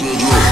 Sandra.